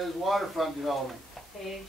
is waterfront development, Page,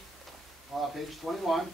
uh, page twenty-one.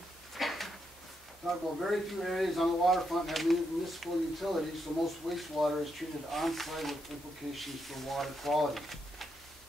Talk about very few areas on the waterfront have municipal utilities, so most wastewater is treated on-site with implications for water quality.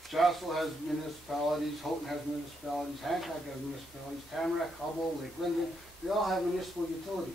Chassell has municipalities, Houghton has municipalities, Hancock has municipalities, Tamarack, Hubbell, Lake Linden, they all have municipal utilities.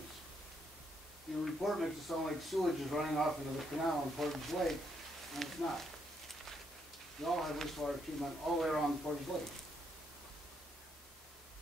Your report makes it sound like sewage is running off into the canal in Portage Lake, and it's not. They all have wastewater treatment all the way around the Portage Lake.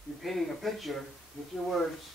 You're painting a picture with your words,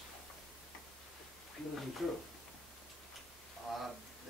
it isn't true. Uh,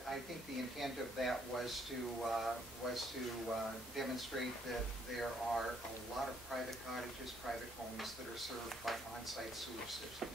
I think the intent of that was to, uh, was to uh, demonstrate that there are a lot of private cottages, private homes that are served by on-site sewage systems.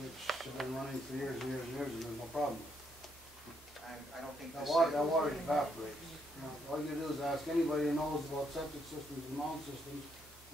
which have been running for years and years and years, and there's no problem. I, I don't think That water, that water evaporates. You know, All you do is ask anybody who knows about septic systems and mound systems,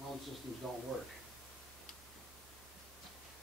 mound systems don't work.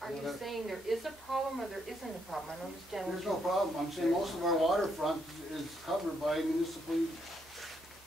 are you saying there is a problem or there isn't a problem? I don't understand what There's you're. no problem, I'm saying most of our waterfront is covered by municipal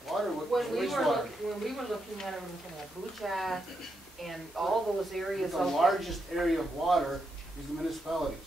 water, wa- When we were wastewater. looking, when we were looking at it, we were looking at Buchat and all those areas. The out there. largest area of water is the municipalities.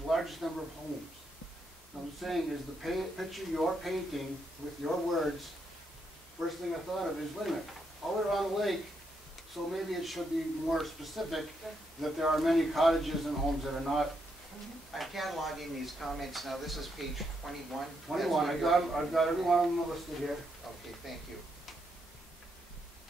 The largest number of homes. What I'm saying is the pa- picture you're painting with your words, first thing I thought of is, wait a minute, all the way around the lake, so maybe it should be more specific that there are many cottages and homes that are not mm-hmm. I'm cataloging these comments, now this is page twenty-one. Twenty-one, I you're- got, I've got every one of them listed here. Okay, thank you.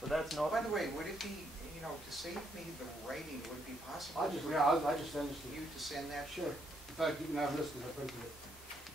So that's not, By the way, would it be, you know, to save me the writing, would it be possible I'll just, yeah, I'll, I just send this to you. you to send that? Sure. In fact, you can have this, because I printed it.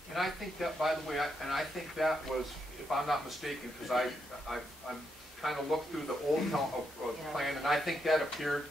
And I think that, by the way, I- and I think that was, if I'm not mistaken, because I, I, I'm kind of looked through the old town, uh, uh, Yeah. plan, and I think that appeared,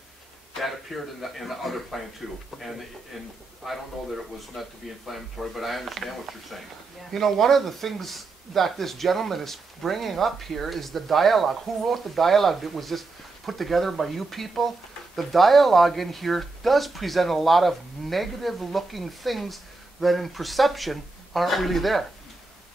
that appeared in the, in the other plan too. And, and I don't know that it was meant to be inflammatory, but I understand what you're saying. Yeah. You know, one of the things that this gentleman is bringing up here is the dialogue. Who wrote the dialogue? That Was this put together by you people? The dialogue in here does present a lot of negative-looking things that in perception aren't really there.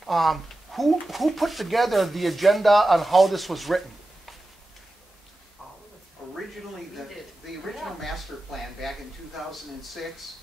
Um, who, who put together the agenda on how this was written? All of us. Originally, the, the original Yeah. master plan back in two thousand and six,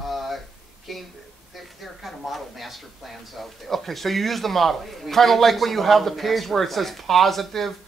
uh, came, there, there are kind of model master plans out there. Okay, so you use the model, We kind of did like use when the you have the model page master where it says plan. positive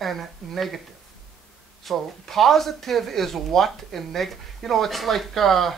and negative. So positive is what and neg, you know, it's like, uh,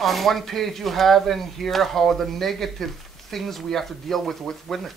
on one page you have in here how the negative things we have to deal with with winter.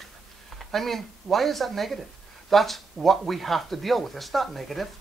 I mean, why is that negative? That's what we have to deal with, it's not negative.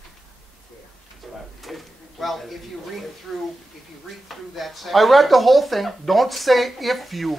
Well, if you read through, if you read through that section. I read the whole thing, don't say if you,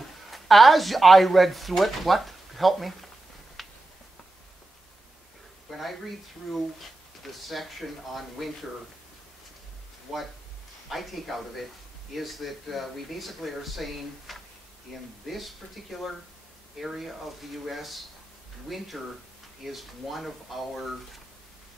as I read through it, what, help me? When I read through the section on winter, what I take out of it is that uh, we basically are saying, in this particular area of the US, winter is one of our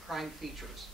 prime features.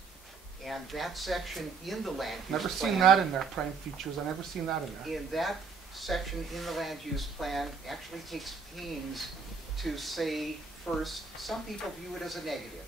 And that section in the land use Never seen that in there, prime features, I never seen that in there. in that section in the land use plan actually takes pains to say first, some people view it as a negative.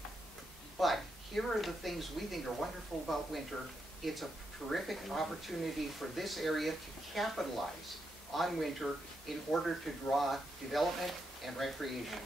But here are the things we think are wonderful about winter. It's a terrific opportunity for this area to capitalize on winter in order to draw development and recreation.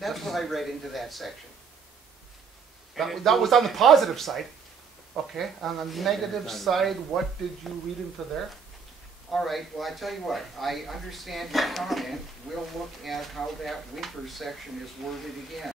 That's what I read into that section. That, that was on the positive side. Okay, on the negative side, what did you read into there? All right, well, I tell you what, I understand your comment. We'll look at how that winter section is worded again.